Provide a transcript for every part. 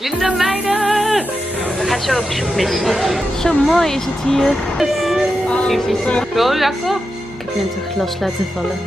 Linda meiden! We gaan zo op zoek missen. Zo mooi is het hier. Zo lekker. Ik heb net een glas laten vallen.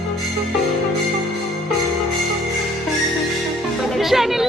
We zijn in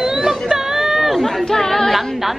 Londen! London!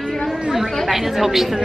In het hoogste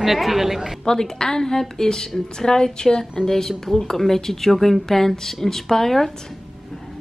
natuurlijk. Wat ik aan heb is een truitje en deze broek een beetje jogging pants inspired.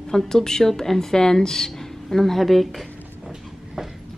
Van Topshop en Vans. En dan heb ik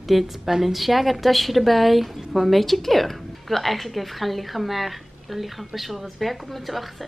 dit Balenciaga tasje erbij voor een beetje kleur. Ik wil eigenlijk even gaan liggen, maar er ligt nog best wel wat werk op me te wachten.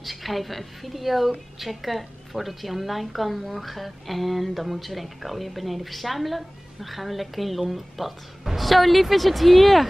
Dus ik ga even een video checken voordat die online kan morgen. En dan moeten we denk ik alweer beneden verzamelen. Dan gaan we lekker in Londen op pad. Zo lief is het hier.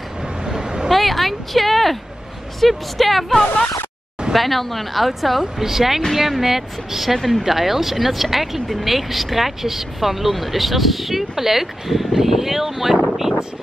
Hey Antje! Superster van me! Bijna onder een auto. We zijn hier met Seven Dials. En dat is eigenlijk de negen straatjes van Londen. Dus dat is super leuk. Een heel mooi gebied.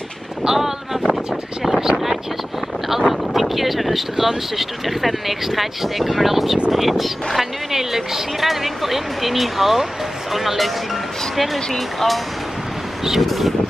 Allemaal van dit soort gezellige straatjes. En allemaal boutiquejes en restaurants. Dus doet echt aan de negen straatjes denken. Maar dan op zijn Brits. We gaan nu een hele leuke sieradenwinkel in. Dinny Hall. Het is allemaal leuk te met de sterren zie ik al. Super.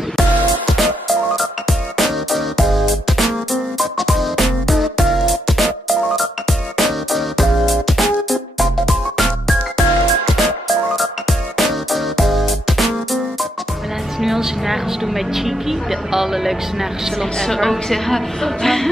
Bij Cheeky, de allerleukste nagelsalon ever. ook zeggen.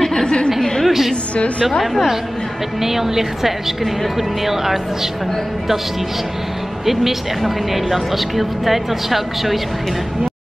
En Rouge. Zo. Met neonlichten en ze kunnen heel goed nail art. Dat is fantastisch. Dit mist echt nog in Nederland. Als ik heel veel tijd had, zou ik zoiets beginnen.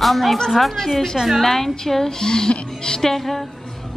Anne heeft hartjes en lijntjes, sterren.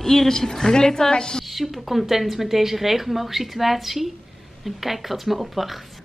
Iris heeft glitters. Super content met deze regenboogsituatie. En kijk wat me opwacht.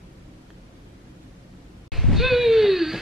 Hmm.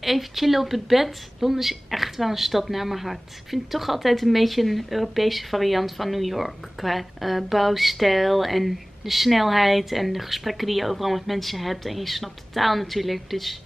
Even chillen op het bed. Londen is echt wel een stad naar mijn hart. Ik vind het toch altijd een beetje een Europese variant van New York. Qua eh, bouwstijl en de snelheid en de gesprekken die je overal met mensen hebt. En je snapt de taal natuurlijk. Dus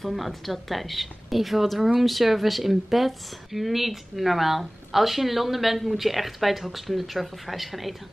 voel me altijd wel thuis. Even wat roomservice in bed. Niet normaal. Als je in Londen bent, moet je echt bij het Hoxton de truffle fries gaan eten.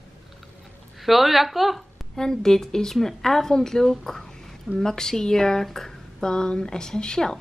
Zo lekker. En dit is mijn avondlook. Een maxi jurk van Essentiel.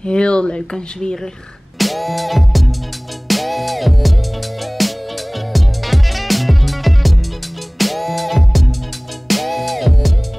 Heel leuk en zwierig.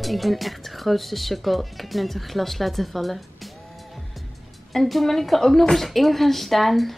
Ik ben echt de grootste sukkel. Ik heb net een glas laten vallen. En toen ben ik er ook nog eens in gaan staan.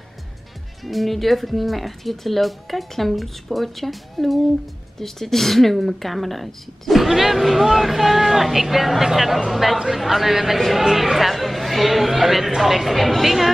Nu durf ik niet meer echt hier te lopen. Kijk, klein bloedspoortje. Hallo. Dus dit is nu hoe mijn kamer eruit ziet. Goedemorgen! Ik ben lekker aan het ontbijten met Anne. We hebben een hele tafel vol met lekkere dingen.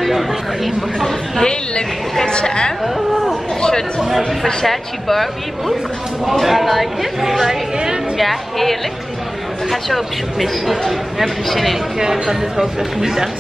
Hele leuke boeketsen aan. Een soort Versace Barbie boek. I like it. I like it. Ja, heerlijk. We gaan zo op zoek. We hebben er zin in. Ik uh, kan dit hoofdelijk niet aan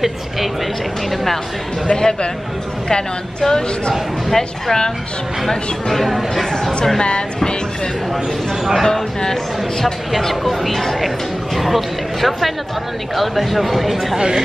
Dit eten is echt niet normaal. We hebben avocado en toast, hash browns, mushroom, tomaat, bacon, bonen, sapjes, koffies. Echt godlekker. Zo fijn dat Anne en ik allebei zoveel eten houden.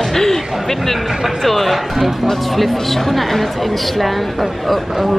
Binnen de factoren. Even wat fluffy schoenen aan het inslaan. Oh, oh, oh.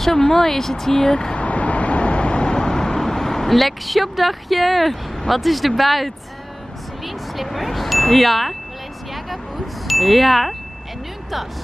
Zo mooi is het hier. Lekker shopdagje. Wat is er buiten? Celine slippers, Ja. Balenciaga boots Ja. en nu een tas.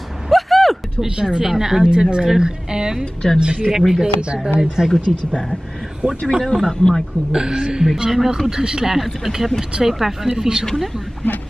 We zitten in de auto terug en journalistic check rigor to bear and integrity to bear. What do we know about Michael Wolff's We rigor? zijn wel goed geslaagd. Ik heb twee paar fluffy schoenen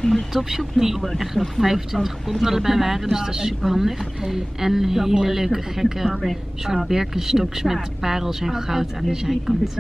de Topshop die echt nog 25 pond allebei waren. Dus dat is super handig. En hele leuke gekke soort birkenstoks met parels en goud aan de zijkant.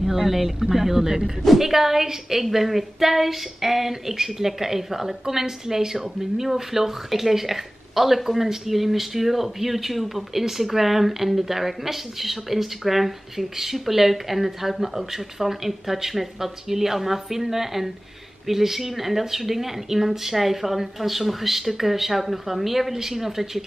Heel lelijk, maar heel leuk. Hey guys, ik ben weer thuis en ik zit lekker even alle comments te lezen op mijn nieuwe vlog. Ik lees echt alle comments die jullie me sturen op YouTube, op Instagram en de direct messages op Instagram. Dat vind ik super leuk en het houdt me ook soort van in touch met wat jullie allemaal vinden en willen zien en dat soort dingen. En iemand zei van, van sommige stukken zou ik nog wel meer willen zien of dat je het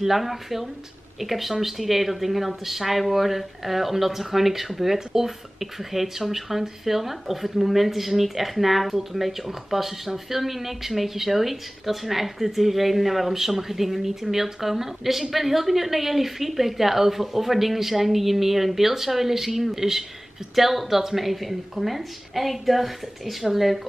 langer filmt. Ik heb soms het idee dat dingen dan te saai worden, eh, omdat er gewoon niks gebeurt. Of ik vergeet soms gewoon te filmen. Of het moment is er niet echt naar, tot een beetje ongepast is, dan film je niks. Een beetje zoiets. Dat zijn eigenlijk de drie redenen waarom sommige dingen niet in beeld komen. Dus ik ben heel benieuwd naar jullie feedback daarover. Of er dingen zijn die je meer in beeld zou willen zien. Dus Vertel dat me even in de comments. En ik dacht, het is wel leuk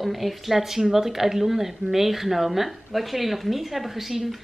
om even te laten zien wat ik uit Londen heb meegenomen. Wat jullie nog niet hebben gezien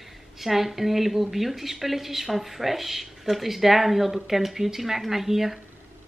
zijn een heleboel beauty spulletjes van Fresh. Dat is daar een heel bekend beauty merk. Maar hier,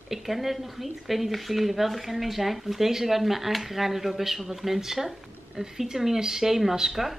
ik ken dit nog niet. Ik weet niet of jullie er wel bekend mee zijn. Want deze werd me aangeraden door best wel wat mensen. Een vitamine C masker.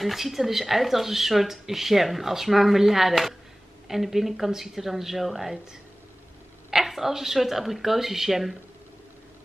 En het ziet er dus uit als een soort jam, als marmelade. En de binnenkant ziet er dan zo uit echt als een soort abrikozenjam.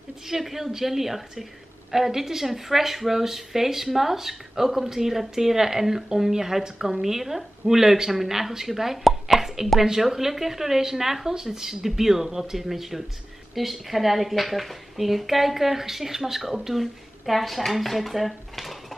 Het is ook heel jellyachtig. Uh, dit is een Fresh Rose Face Mask. Ook om te hydrateren en om je huid te kalmeren. Hoe leuk zijn mijn nagels hierbij. Echt, ik ben zo gelukkig door deze nagels. Het is debiel wat dit met je doet. Dus ik ga dadelijk lekker dingen kijken. Gezichtsmasker opdoen. Kaarsen aanzetten.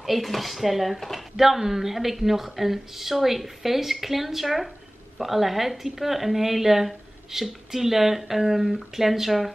Eten bestellen. Dan heb ik nog een Soy Face Cleanser. Voor alle huidtypen. Een hele subtiele um, cleanser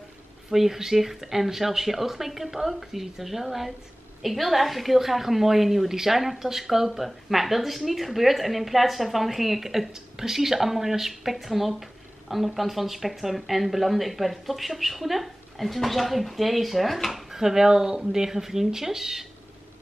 voor je gezicht en zelfs je oogmake-up ook. Die ziet er zo uit. Ik wilde eigenlijk heel graag een mooie nieuwe designertas kopen. Maar dat is niet gebeurd. En in plaats daarvan ging ik het precieze andere spectrum op. Andere kant van het spectrum. En belandde ik bij de Topshop schoenen. En toen zag ik deze. Geweldige vriendjes.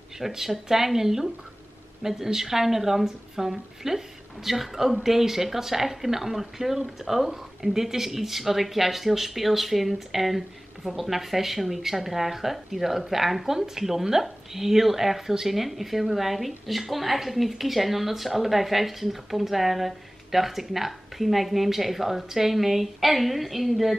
Een soort satijnen look. Met een schuine rand van fluff. Toen zag ik ook deze. Ik had ze eigenlijk in een andere kleur op het oog. En dit is iets wat ik juist heel speels vind. En bijvoorbeeld naar Fashion Week zou dragen. Die er ook weer aankomt. Londen. Heel erg veel zin in. In februari. Dus ik kon eigenlijk niet kiezen. En omdat ze allebei 25 pond waren. Dacht ik nou prima ik neem ze even alle twee mee. En in de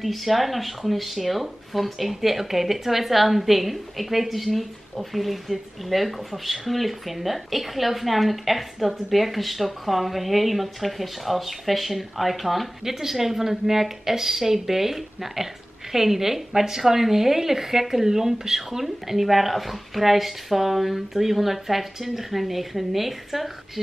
designerschoenen sale vond ik dit. Oké dit wordt wel een ding. Ik weet dus niet of jullie dit leuk of afschuwelijk vinden. Ik geloof namelijk echt dat de Birkenstock gewoon weer helemaal terug is als fashion icon. Dit is er een van het merk SCB. Nou echt geen idee. Maar het is gewoon een hele gekke lompe schoen. En die waren afgeprijsd van 325 naar 99. Ze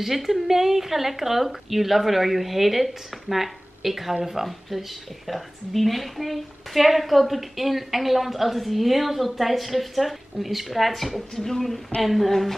zitten mega lekker ook. You love it or you hate it. Maar ik hou ervan. Dus ik dacht, die neem ik mee. Verder koop ik in Engeland altijd heel veel tijdschriften. Om inspiratie op te doen. En um,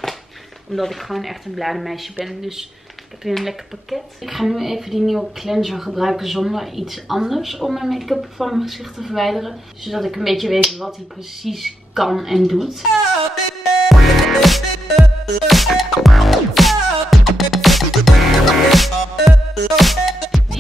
omdat ik gewoon echt een bladenmeisje ben. Dus ik heb hier een lekker pakket. Ik ga nu even die nieuwe cleanser gebruiken zonder iets anders om mijn make-up van mijn gezicht te verwijderen. Zodat ik een beetje weet wat hij precies kan en doet.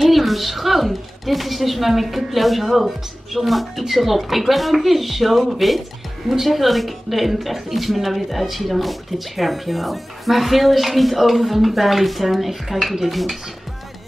Helemaal schoon. Dit is dus mijn make-uploze hoofd. Zonder iets erop. Ik ben ook weer zo wit. Ik moet zeggen dat ik er in het echt iets minder wit uitzie dan op dit schermpje wel. Maar veel is er niet over van die Bali-tuin. Even kijken hoe dit moet.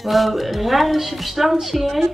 Wow, rare substantie hè.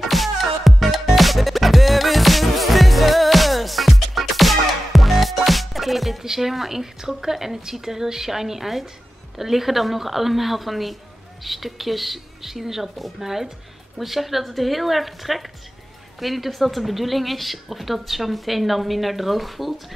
Oké, dit is helemaal ingetrokken en het ziet er heel shiny uit. Er liggen dan nog allemaal van die stukjes sinaasappel op mijn huid. Ik moet zeggen dat het heel erg trekt. Ik weet niet of dat de bedoeling is of dat het zo meteen dan minder droog voelt.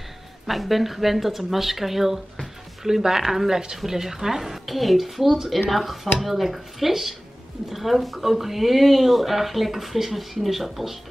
Maar ik ben gewend dat de masker heel vloeibaar aan blijft voelen, zeg maar. Oké, het voelt in elk geval heel lekker fris. Het ruikt ook heel erg lekker fris met sinaasappels.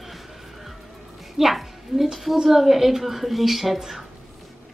Ja, dit voelt wel weer even gereset.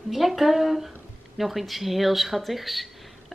Lekker! Nog iets heel schattigs.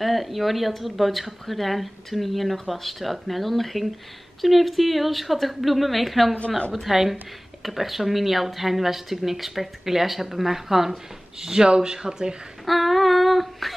Uh, Jordi had wat boodschappen gedaan toen hij hier nog was, terwijl ik naar Londen ging. Toen heeft hij heel schattige bloemen meegenomen van de Albert Heijn. Ik heb echt zo'n mini Albert Heijn waar ze natuurlijk niks spectaculairs hebben, maar gewoon zo schattig. Ah,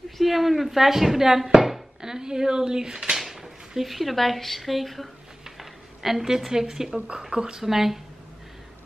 heeft hij helemaal een vaasje gedaan en een heel lief briefje erbij geschreven. En dit heeft hij ook gekocht voor mij.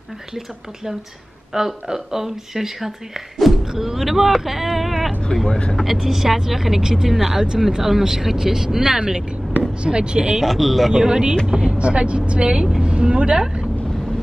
Een glitterpotlood. Oh, oh, oh, zo schattig. Goedemorgen. Goedemorgen. Het is zaterdag en ik zit in de auto met allemaal schatjes. Namelijk schatje 1, Hallo. Jordi. Schatje 2, moeder.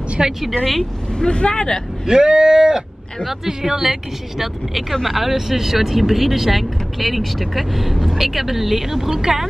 Schatje 3, mijn vader. Yeah! En wat dus heel leuk is, is dat ik en mijn ouders een soort hybride zijn qua kledingstukken. Want ik heb een leren broek aan.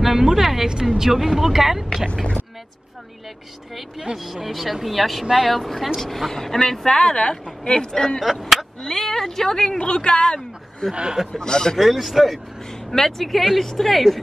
Mijn moeder heeft een joggingbroek aan. Check. Met streepjes. Heeft ze ook een jasje bij overigens. En mijn vader heeft een leren joggingbroek aan. Maar de hele streep. Met die gele streep.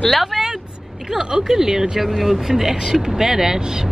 Love it! Ik wil ook een leren joggingbroek. Ik vind het echt super badass.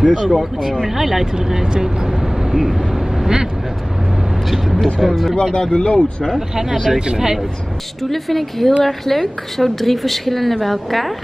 Dit is Oh, goed ziet eh, mijn highlighter eruit ook. Ziet eh, wel naar de loods, hè? We gaan naar Zeker Loods naar 5. de Stoelen vind ik heel erg leuk. Zo drie verschillende bij elkaar.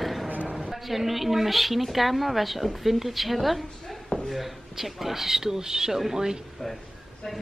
We zijn nu in de machinekamer waar ze ook vintage hebben. Check deze stoel, zo mooi.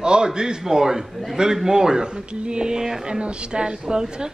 Oh, die is mooi. Die vind ik mooier. Met leer en dan stalen poten.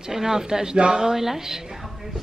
2.500 Ja. euro helaas.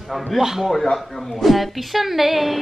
Ja, die is mooi. Ja, ja mooi. Happy Sunday!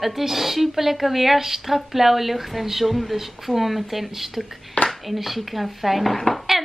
Het is super lekker weer, strak blauwe lucht en zon. Dus ik voel me meteen een stuk energieker en fijner. En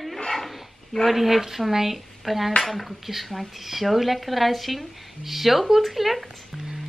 Jordi heeft voor mij bananenpannenkoekjes gemaakt die zo lekker eruit zien. Zo goed gelukt.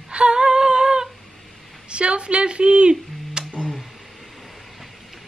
Ha! Zo fluffy!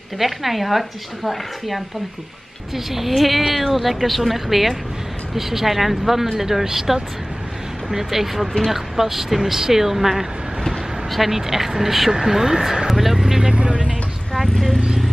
De weg naar je hart is toch wel echt via een pannenkoek. Het is heel lekker zonnig weer. Dus we zijn aan het wandelen door de stad. Ik heb net even wat dingen gepast in de sale, maar we zijn niet echt in de shopmood. We lopen nu lekker door de negen straatjes.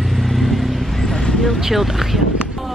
Heel chill dagje.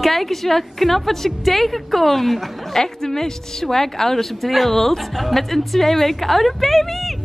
Kijk eens welke knapperts ik tegenkom. Echt de meest swag ouders op de wereld. Met een twee weken oude baby.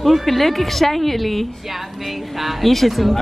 Hoe gelukkig zijn jullie? Ja, mega. Hier zit een,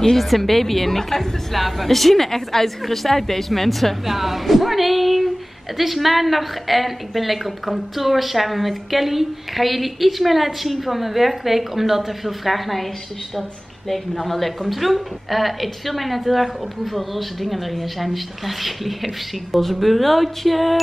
hier zit een baby in. Ik, Uitgeslapen. ze zien er echt uitgerust uit, deze mensen. Nou, Morning! Het is maandag en ik ben lekker op kantoor samen met Kelly. Ik ga jullie iets meer laten zien van mijn werkweek, omdat er veel vraag naar is. Dus dat leek me dan wel leuk om te doen. Eh, het viel mij net heel erg op hoeveel roze dingen er hier zijn, dus dat laat ik jullie even zien. Roze bureautje.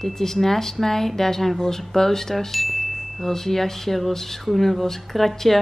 Dit is naast mij. Daar zijn roze posters. Roze jasje, roze schoenen, roze kratje.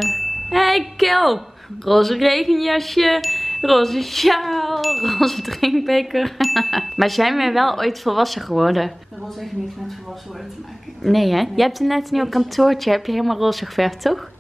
Hey Kel! Roze regenjasje, roze sjaal, roze drinkbeker. maar zijn we wel ooit volwassen geworden? De roze heeft niks met volwassen worden te maken. Nee hè? Je hebt net een nieuw kantoortje, heb je helemaal roze geverfd toch?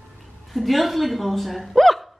Gedeeltelijk roze.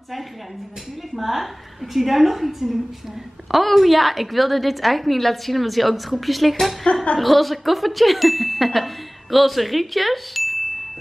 Zijn grenzen natuurlijk, maar ik zie daar nog iets in de hoek staan. Oh ja, ik wilde dit eigenlijk niet laten zien omdat hier ook troepjes liggen. Roze koffertje. Roze rietjes.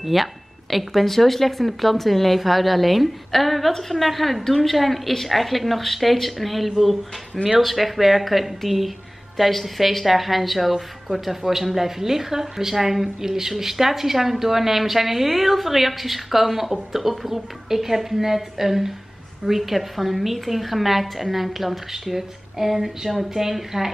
Ja, ik ben zo slecht in de planten in leven houden alleen. Eh, wat we vandaag aan het doen zijn is eigenlijk nog steeds een heleboel mails wegwerken die tijdens de feestdagen en zo of kort daarvoor zijn blijven liggen. We zijn jullie sollicitaties aan het doornemen. Er zijn heel veel reacties gekomen op de oproep. Ik heb net een recap van een meeting gemaakt en naar een klant gestuurd. En zometeen ga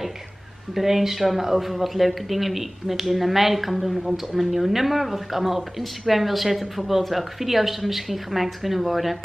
ik brainstormen over wat leuke dingen die ik met Linda Meijden kan doen rondom een nieuw nummer. Wat ik allemaal op Instagram wil zetten. Bijvoorbeeld welke video's er misschien gemaakt kunnen worden.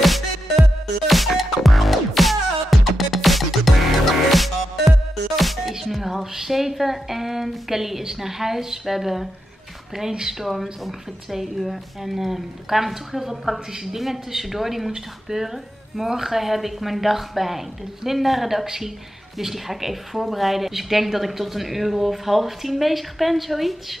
Is nu half zeven en Kelly is naar huis. We hebben gebrainstormd ongeveer twee uur. En ehm, er kwamen toch heel veel praktische dingen tussendoor die moesten gebeuren. Morgen heb ik mijn dag bij de Linda-redactie. Dus die ga ik even voorbereiden. Dus ik denk dat ik tot een uur of half tien bezig ben, zoiets.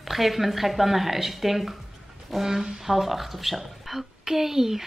Op een gegeven moment ga ik dan naar huis. Ik denk om half acht of zo. Oké,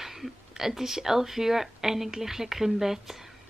het is 11 uur en ik lig lekker in bed.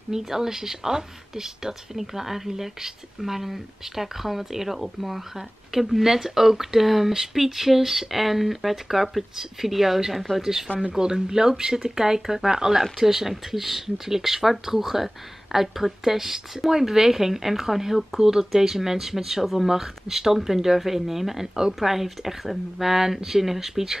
Niet alles is af, dus dat vind ik wel aan relaxed. Maar dan sta ik gewoon wat eerder op morgen. Ik heb net ook de speeches en red carpet video's en foto's van de Golden Globe zitten kijken. Waar alle acteurs en actrices natuurlijk zwart droegen uit protest. Mooie beweging en gewoon heel cool dat deze mensen met zoveel macht een standpunt durven innemen. En Oprah heeft echt een waanzinnige speech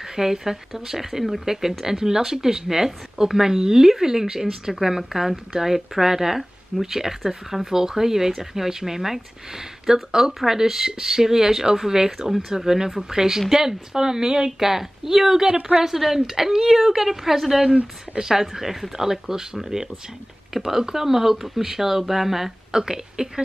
gegeven. Dat was echt indrukwekkend. En toen las ik dus net op mijn lievelings Instagram account Diet Prada. Moet je echt even gaan volgen. Je weet echt niet wat je meemaakt. Dat Oprah dus serieus overweegt om te runnen voor president van Amerika. You get a president and you get a president. Het zou toch echt het allercoolste van de wereld zijn. Ik heb ook wel mijn hoop op Michelle Obama. Oké, ik ga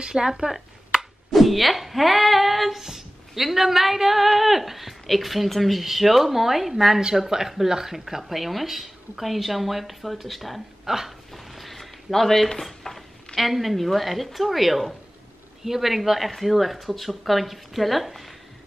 slapen. Yes! Linda Meijden! Ik vind hem zo mooi. Maan is ook wel echt belachelijk knap, hè jongens? Hoe kan je zo mooi op de foto staan? Ah, love it! En mijn nieuwe editorial. Hier ben ik wel echt heel erg trots op, kan ik je vertellen.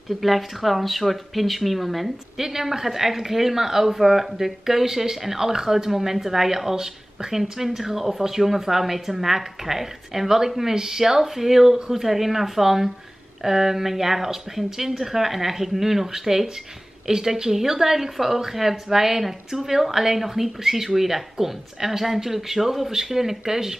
Dit blijft toch wel een soort pinch me moment. Dit nummer gaat eigenlijk helemaal over de keuzes en alle grote momenten waar je als begin twintiger of als jonge vrouw mee te maken krijgt. En wat ik mezelf heel goed herinner van eh, mijn jaren als begin twintiger en eigenlijk nu nog steeds, is dat je heel duidelijk voor ogen hebt waar je naartoe wil, alleen nog niet precies hoe je daar komt. En er zijn natuurlijk zoveel verschillende keuzes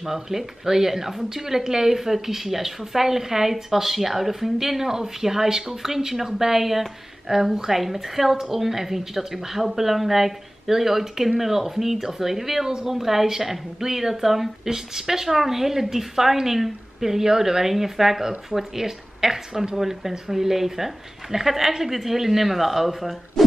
mogelijk. Wil je een avontuurlijk leven? Kies je juist voor veiligheid? Passen je oude vriendinnen of je high school vriendje nog bij je? Uh, hoe ga je met geld om? En vind je dat überhaupt belangrijk? Wil je ooit kinderen of niet? Of wil je de wereld rondreizen? En hoe doe je dat dan? Dus het is best wel een hele defining periode waarin je vaak ook voor het eerst echt verantwoordelijk bent voor je leven. En daar gaat eigenlijk dit hele nummer wel over.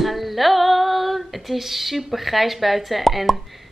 Hallo! Het is super grijs buiten en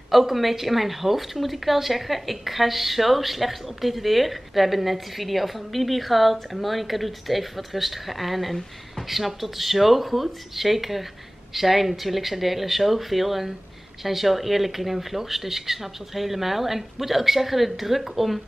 ook een beetje in mijn hoofd moet ik wel zeggen. Ik ga zo slecht op dit weer. We hebben net de video van Bibi gehad en Monica doet het even wat rustiger aan. En ik snap dat zo goed. Zeker zij natuurlijk, zij delen zoveel en zijn zo eerlijk in hun vlogs. Dus ik snap dat helemaal. En ik moet ook zeggen, de druk om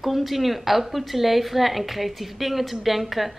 continu output te leveren en creatieve dingen te bedenken,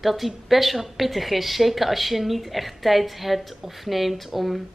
dat die best wel pittig is. Zeker als je niet echt tijd hebt of neemt om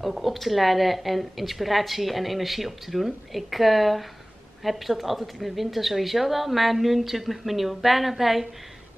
ook op te laden en inspiratie en energie op te doen. Ik uh, heb dat altijd in de winter sowieso wel, maar nu natuurlijk met mijn nieuwe baan erbij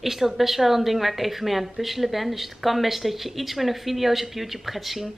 is dat best wel een ding waar ik even mee aan het puzzelen ben. Dus het kan best dat je iets minder video's op YouTube gaat zien.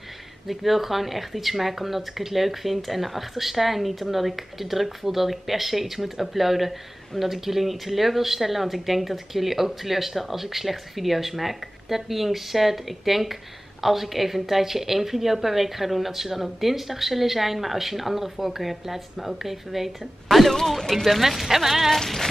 Ik wil gewoon echt iets maken omdat ik het leuk vind en erachter sta. En niet omdat ik de druk voel dat ik per se iets moet uploaden. Omdat ik jullie niet teleur wil stellen. Want ik denk dat ik jullie ook teleurstel als ik slechte video's maak. That being said, ik denk als ik even een tijdje één video per week ga doen, dat ze dan op dinsdag zullen zijn. Maar als je een andere voorkeur hebt, laat het me ook even weten. Hallo, ik ben met Emma.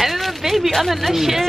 En we hebben baby ananasjes.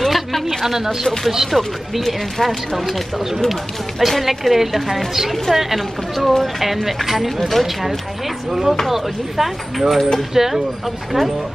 Roze mini ananassen op een stok die je in een vaas kan zetten als bloemen. Wij zijn lekker de hele dag aan het schieten en op kantoor. En we gaan nu een broodje halen. Hij heet Vogal Oliva. Ja, ja, de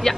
Ja.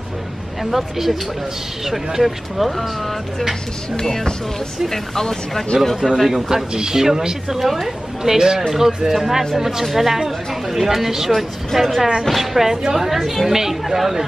En wat is het voor iets? Een soort Turks brood? Uh, Turkse smeersels en alles wat je wilt hebben. Artichok zit erop. Vlees, gedroogde tomaten, mozzarella en een soort feta spread. Mee.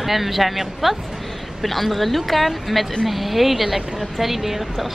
En we zijn weer op pad. Ik heb een andere look aan met een hele lekkere teddyberentas.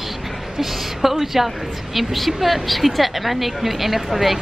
Is zo zacht. In principe schieten Emma en ik nu één dag per week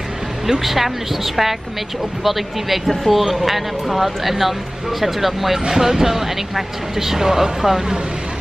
looks samen. Dus dan spaar ik een beetje op wat ik die week daarvoor aan heb gehad. En dan zetten we dat mooi op de foto. En ik maak tussendoor ook gewoon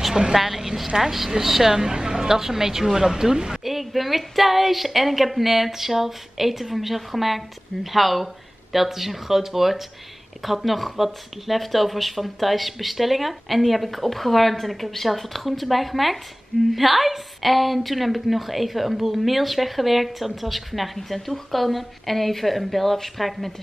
spontane insta's. Dus um, dat is een beetje hoe we dat doen. Ik ben weer thuis en ik heb net zelf eten voor mezelf gemaakt. Nou, dat is een groot woord. Ik had nog wat leftovers van Thais bestellingen. En die heb ik opgewarmd en ik heb er zelf wat groenten bij gemaakt. Nice! En toen heb ik nog even een boel mails weggewerkt. Want daar was ik vandaag niet aan toegekomen. En even een belafspraak met de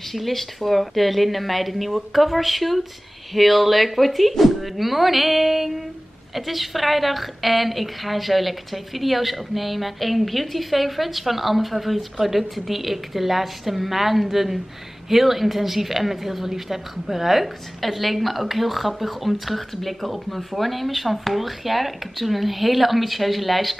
stylist voor de Linda Meijden nieuwe covershoot. Heel leuk wordt die. Good morning! Het is vrijdag en ik ga zo lekker twee video's opnemen. Eén beauty favorites van al mijn favoriete producten die ik de laatste maanden heel intensief en met heel veel liefde heb gebruikt. Het leek me ook heel grappig om terug te blikken op mijn voornemens van vorig jaar. Ik heb toen een hele ambitieuze lijst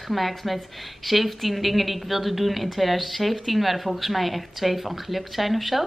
gemaakt met 17 dingen die ik wilde doen in 2017. Waar er volgens mij echt twee van gelukt zijn of zo.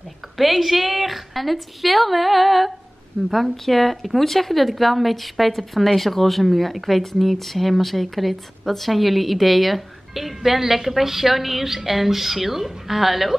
Lekker bezig! Aan het filmen! Een bankje. Ik moet zeggen dat ik wel een beetje spijt heb van deze roze muur. Ik weet het niet helemaal zeker dit. Wat zijn jullie ideeën? Ik ben lekker bij Shownieuws en Sil. Hallo.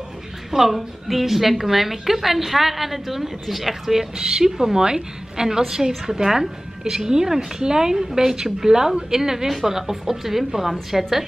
Die is lekker mijn make-up en haar aan het doen. Het is echt weer super mooi. En wat ze heeft gedaan is hier een klein beetje blauw in de wimper of op de wimperrand zetten.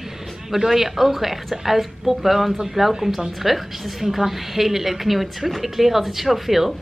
Waardoor je ogen echt eruit poppen, want dat blauw komt dan terug. Dus dat vind ik wel een hele leuke nieuwe truc. Ik leer altijd zoveel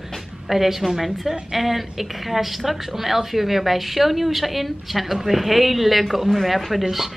bij deze momenten. En ik ga straks om 11 uur weer bij Shownieuws erin. Het zijn ook weer hele leuke onderwerpen. Dus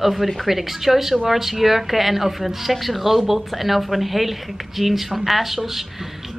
over de Critics' Choice Awards jurken. En over een seksrobot. En over een hele gekke jeans van ASOS.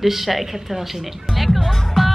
Dus uh, ik heb er wel zin in. Lekker op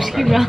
misschien wel.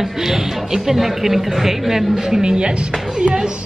ik ben lekker in een café met mijn vriendin Jes. Yes.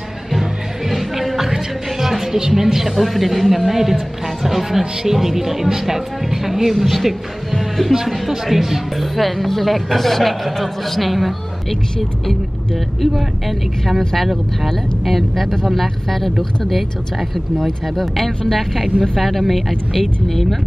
En achter mij zitten dus mensen over de Linda Meijden te praten. Over een serie die erin staat. Ik ga helemaal stuk. Dat is fantastisch. Even een lekker snackje tot ons nemen. Ik zit in de Uber en ik ga mijn vader ophalen. En we hebben vandaag vader-dochter date, wat we eigenlijk nooit hebben. En vandaag ga ik mijn vader mee uit eten nemen.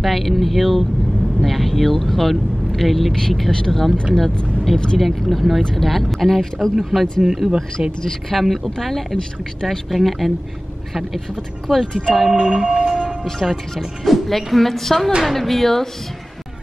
Bij een heel nou ja, heel gewoon redelijk chic restaurant. En dat heeft hij denk ik nog nooit gedaan. En hij heeft ook nog nooit in een Uber gezeten. Dus ik ga hem nu ophalen en straks thuis brengen. En we gaan even wat quality time doen. Dus dat wordt gezellig. Lekker met Sander naar de bios.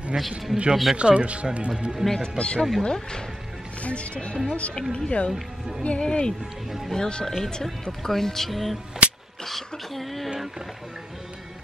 Next, job next to your study. Met Sander en Stefanos en Guido. Yay! Heel veel eten. Popcorntje. Chipje.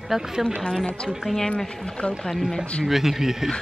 Welke film gaan we naartoe? Kan jij hem even verkopen aan de mensen? Ik weet niet wie heet.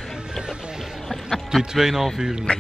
Duurt 2,5 uur.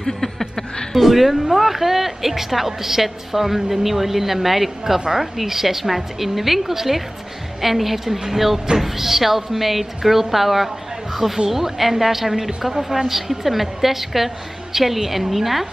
Goedemorgen! Ik sta op de set van de nieuwe Linda Meijden cover. Die 6 maart in de winkels ligt. En die heeft een heel tof self-made girl power gevoel. En daar zijn we nu de cover voor aan het schieten met Teske, Chelly en Nina.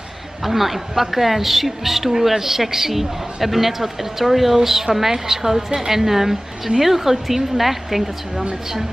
Allemaal in pakken en super stoer en sexy. We hebben net wat editorials van mij geschoten. En ehm, het is een heel groot team vandaag. Ik denk dat we wel met z'n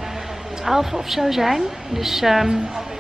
12 of zo zijn. Dus ehm,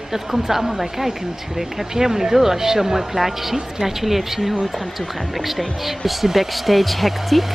dat komt er allemaal bij kijken natuurlijk. Heb je helemaal niet door als je zo'n mooi plaatje ziet. Ik laat jullie even zien hoe het aan toe gaat backstage. Is de backstage hectiek.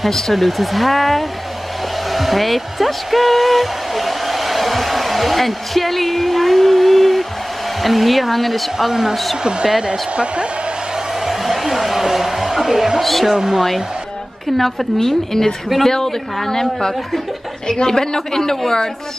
Hester doet het haar. Hey Teske! En Chelly! En hier hangen dus allemaal super badass pakken. Zo mooi. Het niet in dit geweldige H&M pak. Ik ben nog in de works.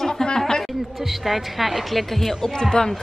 In de tussentijd ga ik lekker hier op de bank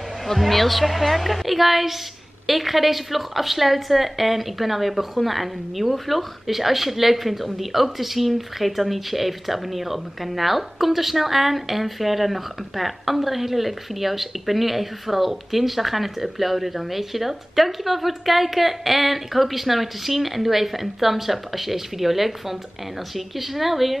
wat mails wegwerken. Hey guys! Ik ga deze vlog afsluiten en ik ben alweer begonnen aan een nieuwe vlog. Dus als je het leuk vindt om die ook te zien, vergeet dan niet je even te abonneren op mijn kanaal. Komt er snel aan en verder nog een paar andere hele leuke video's. Ik ben nu even vooral op dinsdag aan het uploaden, dan weet je dat. Dankjewel voor het kijken en ik hoop je snel weer te zien. En doe even een thumbs up als je deze video leuk vond en dan zie ik je snel weer.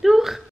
Doeg!